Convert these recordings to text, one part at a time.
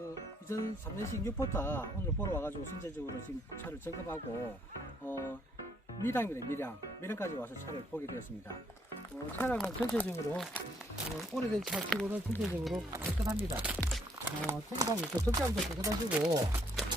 그 2003년식 6포타 오늘 보러 와가지고 전체적으로 지금 차를 점검하고 어 미량이래 미량 미량까지 와서 차를 보게 되었습니다. 어, 차량은 전체적으로 어, 오래된 차 치고는 전체적으로 깨끗합니다. 어, 또 적장도 깨끗하시고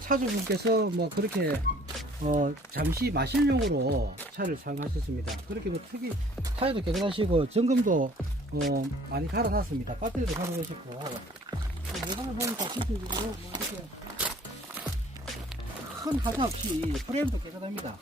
차주분께서 뭐 그렇게 어, 잠시 마실용으로 차를 사용하셨습니다. 그렇게 뭐 특이 타이도 깨끗하시고 점검도 어, 많이 갈아놨습니다. 배터리도 갈아놓으시고 예전에 보니까 실질적으로 뭐 이렇게 큰 하자 없이 프레임도 깨끗합니다.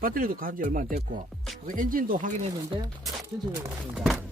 배터리도 간지 얼마 안 됐고 그 엔진도 확인했는데 전체적으로 그렇습니다.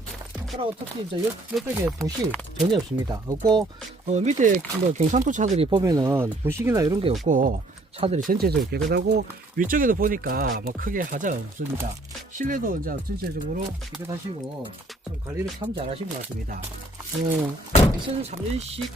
그리고 특히 이제 요, 요쪽에 부식 전혀 없습니다. 없고 어, 밑에 뭐 경상도 차들이 보면은 부식이나 이런 게 없고 차들이 전체적으로 깨끗하고 위쪽에도 보니까 뭐 크게 하자가 없습니다. 실내도 이제 전체적으로 깨끗하시고 좀 관리를 참 잘하신 것 같습니다. 어, 2003년식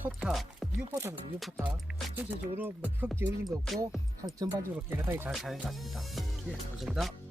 포타, 뉴포타입니다. 뉴포타. 전체적으로 뭐흙 지어진 거 없고 전반적으로 깨끗하게 잘 사용 것 같습니다. 예, 감사합니다.